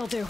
You'll do.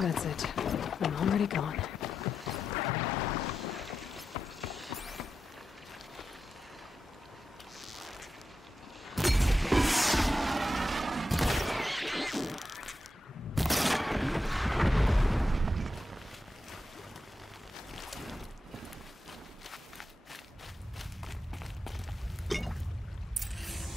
That's it. I'm already gone.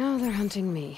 Now they're hunting me.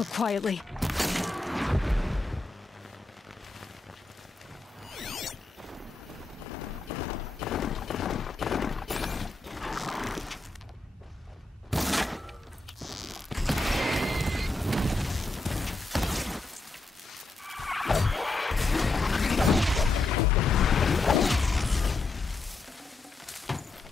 Go quietly.